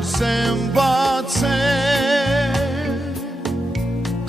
աչքերսեմ բացել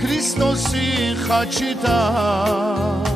Քրիստոսի խաչի տակ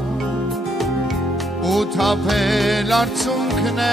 ու թափել արցունքներ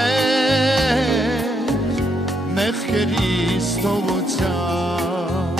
մեղքերիս թողոցյան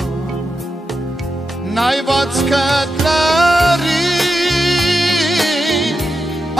նայված կտլարի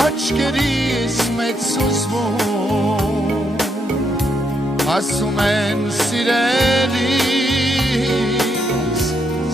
աչքերիս մեծ սուսվում ասում են սիրելիս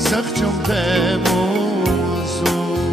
սղջում դեմ ուզում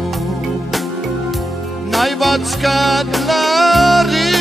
նայված կատլարի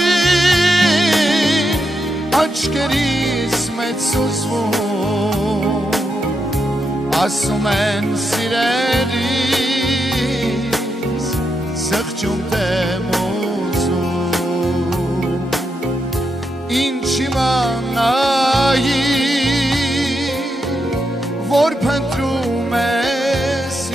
աչկերիս մեծ սուսվում ասում են սիրելիս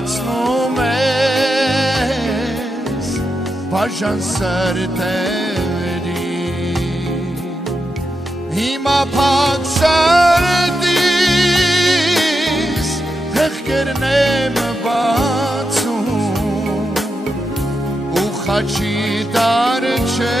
միացնում ես բաժան սրտերի հիմա փակ սրտիս հեղկերն եմ բացում ու խաչի դար չէ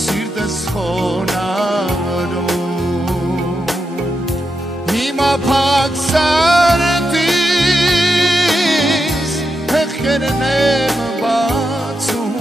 սիրտս խոնարում հիմա փակ սարդիս եմ բացում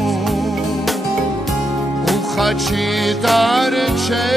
ու խաչի դար չէ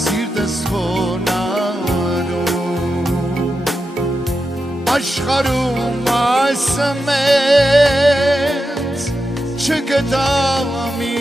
սիրտս խոնարում աշխարում այս մեծ չգտամ մի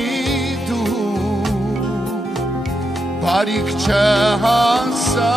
դու բարիք չհասա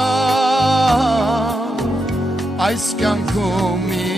այս կյանքում մի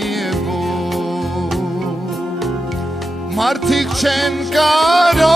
Մարդիկ չեն կարող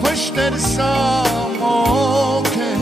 վշտեր սամոքել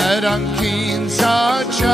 նրանք ինձ աչավ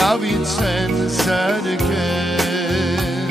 լավից են զրկել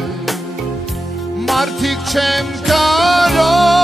մարդիկ չեմ կարող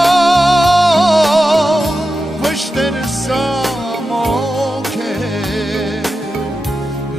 վշտեր սամոքել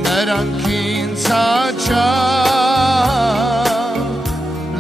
նրանք ինձ աչավ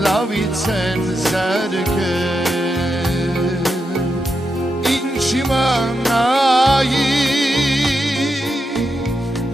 լավից են զրկել ինչ իմանայի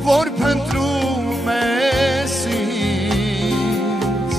որ փնտրում ես ինձ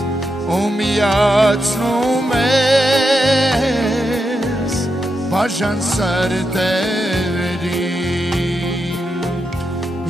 ու միացնում ես բաժան սրտերին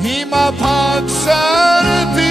հիմա փակ սրտիս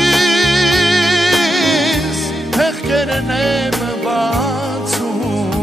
հեղքերն եմ բացում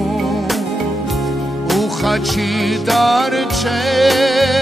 ու խաչի դար չէ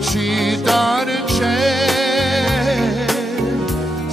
ու խաչի դար չէ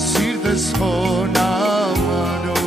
սիրտս խոնարում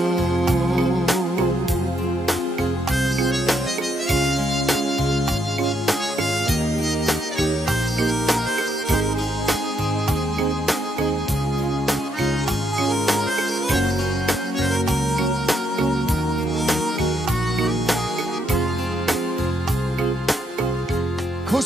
քո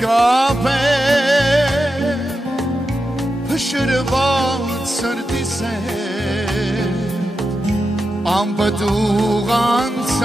սիրտն ես կապել փշրված սրտիս է ամբդուղ անցած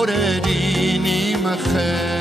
օրերին իմ խենդ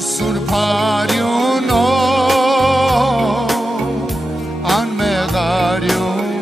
սուրբարյունո անմեղարյունո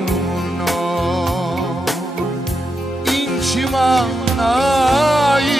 ինչի մանայի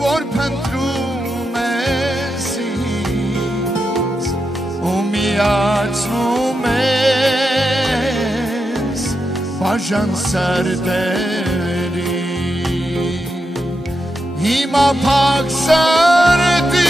որ փնտրում ես ինձ ու միացնում ես բաժան սարդեր Հիմա փակ սրտիս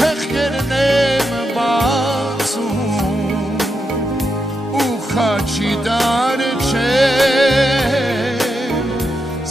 հեղքերն եմ բացում ու խաչի դար չէ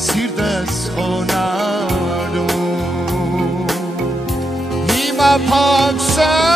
սիրտս խոնարհում Հիմա փակ սրտիս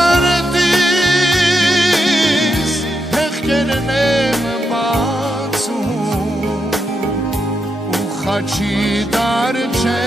ხაჩი დარჩე.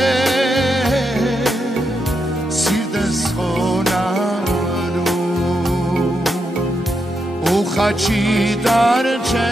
სირდეს ხონანო ო ხაჩი დარჩე.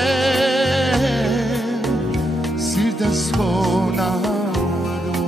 სირდეს ხონანო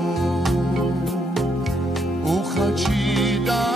ო ხაჩი დარჩე